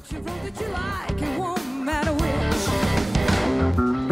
What you wrote that you like, it won't matter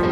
which.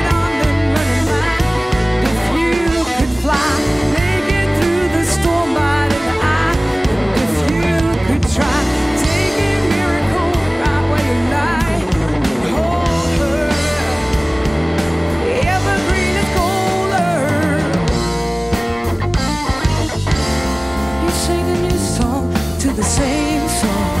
to the same song.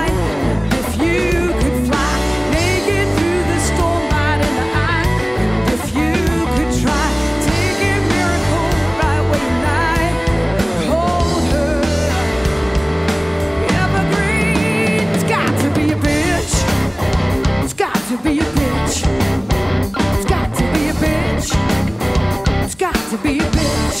to be a bitch.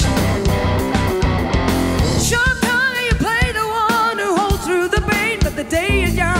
Sure, you play the one who holds through the pain, but the day is young.